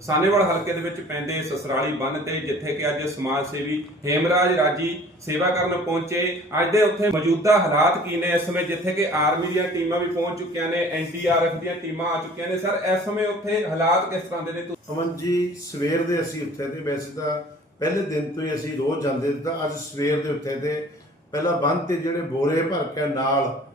ਸਾਨੇਵਾਲ ਹਲਕੇ ਦੇ ਵਿੱਚ ਪੈਂਦੇ ਸਸਰਾਲੀ ਬੰਨ ਤੇ, ਜਿੱਥੇ ਕਿ ਅੱਜ ਸਮਾਜ ਸੇਵੀ ਹੇਮਰਾਜ ਰਾਜੀ ਸੇਵਾ ਕਰਨ ਪਹੁੰਚੇ। ਅੱਜ ਦੇ ਉੱਥੇ ਮੌਜੂਦਾ ਹਾਲਾਤ ਕੀ ਨੇ ਇਸ ਸਮੇਂ, ਜਿੱਥੇ ਕਿ ਆਰਮੀ ਦੀਆਂ ਟੀਮਾਂ ਵੀ ਪਹੁੰਚ ਚੁੱਕੀਆਂ ਨੇ ਐਨਡੀਆਰਐਫ ਦੀਆਂ ਟੀਮਾਂ ਆ ਚੁੱਕੀਆਂ ਨੇ। ਸਰ, ਇਸ ਸਮੇਂ ਉੱਥੇ ਹਾਲਾਤ ਕਿਸ ਤਰ੍ਹਾਂ ਦੇ ਨੇ? ਅਮਨ ਜੀ, ਸਵੇਰ ਦੇ ਅਸੀਂ ਉੱਥੇ ਤੇ, ਵੈਸੇ ਤਾਂ ਪਹਿਲੇ ਦਿਨ ਤੋਂ ਹੀ ਅਸੀਂ ਰੋਜ਼ ਜਾਂਦੇ ਤਾਂ ਅੱਜ ਸਵੇਰ ਦੇ ਉੱਥੇ ਤੇ ਪਹਿਲਾਂ ਬੰਨ ਤੇ ਜਿਹੜੇ ਬੋਰੇ ਭਰ ਕੇ ਨਾਲ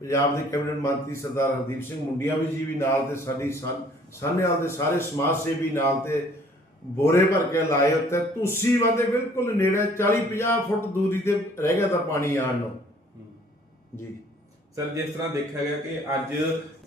ਪੰਜਾਬ ਦੇ ਕੈਬਨਿਟ ਮੰਤਰੀ ਸਰਦਾਰ ਹਰਦੀਪ ਸਿੰਘ ਮੁੰਡੀਆਂ ਵੀ ਜੀ ਵੀ ਨਾਲ ਤੇ ਸਾਡੀ ਸਨ- ਸਾਹਨੇਵਾਲ ਦੇ ਸਾਰੇ ਸਮਾਜ ਸੇਵੀ ਨਾਲ ਤੇ ਬੋਰੇ ਭਰ ਕੇ ਲਾਏ ਉੱਤੇ। ਤੁਸੀਂ ਵਾਦੇ ਬਿਲਕੁਲ ਨੇੜੇ 40 50 ਫੁੱਟ ਦੂਰੀ ਤੇ ਰਹਿ ਗਿਆ ਤਾਂ ਪਾਣੀ ਆਣ ਨੂੰ। ਜੀ। ਸਰ ਜਿਸ ਤਰ੍ਹਾਂ ਦੇਖਿਆ ਗਿਆ ਕਿ ਅੱਜ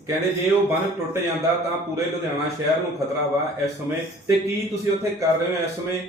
ਕਹਿੰਦੇ ਜੇ ਉਹ ਬੰਨ ਟੁੱਟ ਜਾਂਦਾ ਤਾਂ ਪੂਰੇ ਲੁਧਿਆਣਾ ਸ਼ਹਿਰ ਨੂੰ ਖਤਰਾ ਵਾ ਇਸ ਸਮੇਂ। ਤੇ ਕੀ ਤੁਸੀਂ ਉੱਥੇ ਕਰ ਰਹੇ ਹੋ ਇਸ ਸਮੇਂ?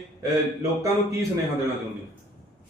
ਲੋਕਾਂ ਨੂੰ ਕੀ ਸੁਨੇਹਾ ਦੇਣਾ ਚਾਹੁੰਦੇ ਹੋ?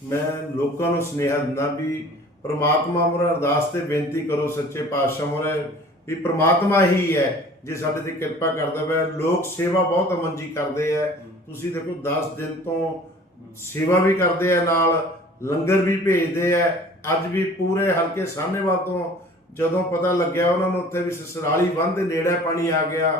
ਮੈਂ ਲੋਕਾਂ ਨੂੰ ਸੁਨੇਹਾ ਦਿੰਦਾ ਵੀ ਪ੍ਰਮਾਤਮਾ ਮੁਰੇ ਅਰਦਾਸ ਤੇ ਬੇਨਤੀ ਕਰੋ ਸੱਚੇ ਪਾਤਸ਼ਾਹ ਮੁਰੇ ਵੀ ਪ੍ਰਮਾਤਮਾ ਹੀ ਹੈ। ਜੇ ਸਾਡੇ ਤੇ ਕਿਰਪਾ ਕਰਦਾ ਵੇ ਲੋਕ ਸੇਵਾ ਬਹੁਤ ਅਮਨ ਜੀ ਕਰਦੇ ਆ। ਤੁਸੀਂ ਦੇਖੋ 10 ਦਿਨ ਤੋਂ ਸੇਵਾ ਵੀ ਕਰਦੇ ਆ ਨਾਲ, ਲੰਗਰ ਵੀ ਭੇਜਦੇ ਆ। ਅੱਜ ਵੀ ਪੂਰੇ ਹਲਕੇ ਸਾਹਨੇਵਾਲ ਤੋਂ ਜਦੋਂ ਪਤਾ ਲੱਗਿਆ ਉਹਨਾਂ ਨੂੰ ਉੱਥੇ ਵੀ ਸਸਰਾਲੀ ਬੰਦ ਦੇ ਨੇੜੇ ਪਾਣੀ ਆ ਗਿਆ,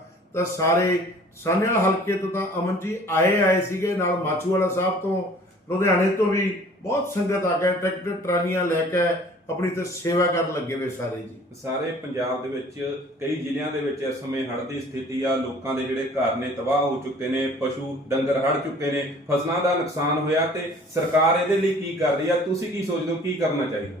ਤਾਂ ਸਾਰੇ ਸਾਹਨੇਵਾਲ ਹਲਕੇ ਤੋਂ ਤਾਂ ਅਮਨ ਜੀ ਆਏ ਆਏ ਸੀਗੇ, ਨਾਲ ਮਾਚੂਵਾਲਾ ਸਾਹਿਬ ਤੋਂ, ਲੁਧਿਆਣੇ ਤੋਂ ਵੀ ਬਹੁਤ ਸੰਗਤ ਆ ਕੇ ਟਰੈਕਟਰ, ਟਰਾਲੀਆਂ ਲੈ ਕੇ ਆਪਣੀ ਤੇ ਸੇਵਾ ਕਰਨ ਲੱਗੇ ਵੇ ਸਾਰੇ ਜੀ। ਸਾਰੇ ਪੰਜਾਬ ਦੇ ਵਿੱਚ ਕਈ ਜ਼ਿਲ੍ਹਿਆਂ ਦੇ ਵਿੱਚ ਇਸ ਸਮੇਂ ਹੜ੍ਹ ਦੀ ਸਥਿਤੀ ਆ ਲੋਕਾਂ ਦੇ ਜਿਹੜੇ ਘਰ ਨੇ ਤਬਾਹ ਹੋ ਚੁੱਕੇ ਨੇ ਪਸ਼ੂ ਡੰਗਰ ਹੜ ਚੁੱਕੇ ਨੇ ਫਸਲਾਂ ਦਾ ਨੁਕਸਾਨ ਹੋਇਆ ਤੇ ਸਰਕਾਰ ਇਹਦੇ ਲਈ ਕੀ ਕਰ ਰਹੀ ਆ? ਤੁਸੀਂ ਕੀ ਸੋਚਦੇ ਹੋ ਕੀ ਕਰਨਾ ਚਾਹੀਦਾ?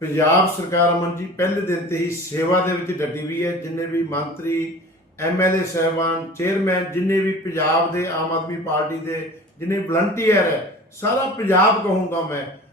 ਪੰਜਾਬ ਸਰਕਾਰ ਅਮਨ ਜੀ ਪਹਿਲੇ ਦਿਨ ਤੇ ਹੀ ਸੇਵਾ ਦੇ ਵਿੱਚ ਡਟੀ ਵੀ ਹੈ। ਜਿੰਨੇ ਵੀ ਮੰਤਰੀ ਐਮਐਲਏ ਸਹਿਬਾਨ ਚੇਅਰਮੈਨ ਜਿੰਨੇ ਵੀ ਪੰਜਾਬ ਦੇ ਆਮ ਆਦਮੀ ਪਾਰਟੀ ਦੇ ਜਿੰਨੇ ਵਲੰਟੀਅਰ ਹੈ ਸਾਰਾ ਪੰਜਾਬ ਕਹੂੰਗਾ ਮੈਂ।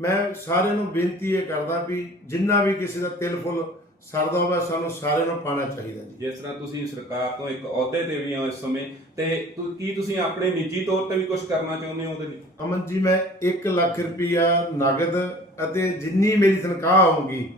ਮੈਂ ਸਾਰਿਆਂ ਨੂੰ ਬੇਨਤੀ ਇਹ ਕਰਦਾ ਵੀ ਜਿੰਨਾ ਵੀ ਕਿਸੇ ਦਾ ਤਿਲ ਫੁੱਲ ਸਰਦਾ ਹੋਵੇ ਸਾਨੂੰ ਸਾਰਿਆਂ ਨੂੰ ਪਾਣਾ ਚਾਹੀਦਾ ਜੀ। ਜਿਸ ਤਰ੍ਹਾਂ ਤੁਸੀਂ ਸਰਕਾਰ ਤੋਂ ਇੱਕ ਅਹੁਦੇ ਤੇ ਵੀ ਹੋ ਇਸ ਸਮੇਂ ਤੇ ਤੁ- ਕੀ ਤੁਸੀਂ ਆਪਣੇ ਨਿੱਜੀ ਤੌਰ ਤੇ ਵੀ ਕੁਝ ਕਰਨਾ ਚਾਹੁੰਦੇ ਹੋ ਉਹਦੇ ਲਈ? ਅਮਨ ਜੀ ਮੈਂ 1 ਲੱਖ ਰੁਪਇਆ ਨਗਦ ਅਤੇ ਜਿੰਨੀ ਮੇਰੀ ਤਨਖਾਹ ਆਉਂਗੀ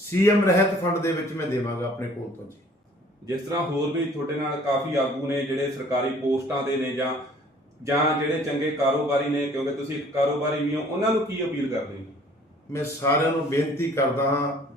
ਸੀਐਮ ਰਹਿਤ ਫੰਡ ਦੇ ਵਿੱਚ ਮੈਂ ਦੇਵਾਂਗਾ ਆਪਣੇ ਕੋਲ ਤੋਂ ਜੀ। ਜਿਸ ਤਰ੍ਹਾਂ ਹੋਰ ਵੀ ਤੁਹਾਡੇ ਨਾਲ ਕਾਫੀ ਆਗੂ ਨੇ ਜਿਹੜੇ ਸਰਕਾਰੀ ਪੋਸਟਾਂ ਦੇ ਨੇ ਜਾਂ ਜਾਂ ਜਿਹੜੇ ਚੰਗੇ ਕਾਰੋਬਾਰੀ ਨੇ, ਕਿਉਂਕਿ ਤੁਸੀਂ ਇੱਕ ਕਾਰੋਬਾਰੀ ਵੀ ਹੋ, ਉਹਨਾਂ ਨੂੰ ਕੀ ਅਪੀਲ ਕਰਦੇ ਹੋ? ਮੈਂ ਸਾਰਿਆਂ ਨੂੰ ਬੇਨਤੀ ਕਰਦਾ ਹਾਂ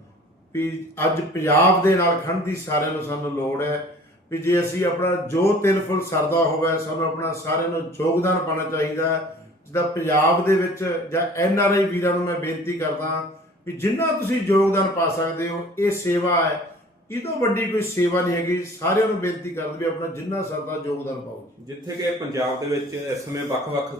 ਵੀ ਅੱਜ ਪੰਜਾਬ ਦੇ ਨਾਲ ਖੰਡ ਦੀ ਸਾਰਿਆਂ ਨੂੰ ਸਾਨੂੰ ਲੋੜ ਹੈ ਵੀ ਜੇ ਅਸੀਂ ਆਪਣਾ ਜੋ ਤਿਲ ਫੁੱਲ ਸਰਦਾ ਹੋਵੇ, ਸਾਨੂੰ ਆਪਣਾ ਸਾਰਿਆਂ ਨੂੰ ਯੋਗਦਾਨ ਪਾਉਣਾ ਚਾਹੀਦਾ ਹੈ। ਜਿੱਦਾਂ ਪੰਜਾਬ ਦੇ ਵਿੱਚ ਜਾਂ ਐਨ ਆਰ ਆਈ ਵੀਰਾਂ ਨੂੰ ਮੈਂ ਬੇਨਤੀ ਕਰਦਾ ਹਾਂ ਵੀ ਜਿੰਨਾ ਤੁਸੀਂ ਯੋਗਦਾਨ ਪਾ ਸਕਦੇ ਹੋ, ਇਹ ਸੇਵਾ ਹੈ। ਇਹ ਤੋਂ ਵੱਡੀ ਕੋਈ ਸੇਵਾ ਨਹੀਂ ਹੈਗੀ। ਸਾਰਿਆਂ ਨੂੰ ਬੇਨਤੀ ਕਰਦੇ ਵੀ ਆਪਣਾ ਜਿੰਨਾ ਸਰਦਾ ਯੋਗਦਾਨ ਪਾਓ। ਜਿੱਥੇ ਕਿ ਪੰਜਾਬ ਦੇ ਵਿੱਚ ਇਸ ਸਮੇਂ ਵੱਖ-ਵੱਖ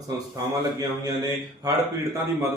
ਸੰਸਥਾਵਾਂ ਲੱਗੀਆਂ ਹੋਈਆਂ ਨੇ। ਹੜ੍ਹ ਪੀੜਤਾਂ ਦੀ ਮਦਦ